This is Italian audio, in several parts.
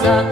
rosa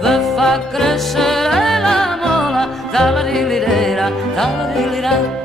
vi fa crescere la mola, tabarilirera, tabarilirera.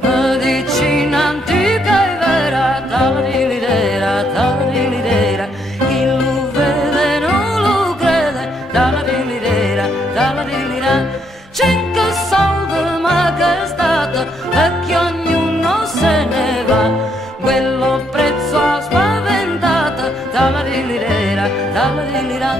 Medicina antica e vera, tabarilirera, tabarilirera, chi lo vede non lo crede, tabarilirera, tabarilirera. cento soldi ma che è stato, e che ognuno se ne va quello prezzo spaventata, tamarilirera, tamarilira,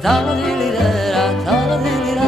tamarilirera, tamarilira.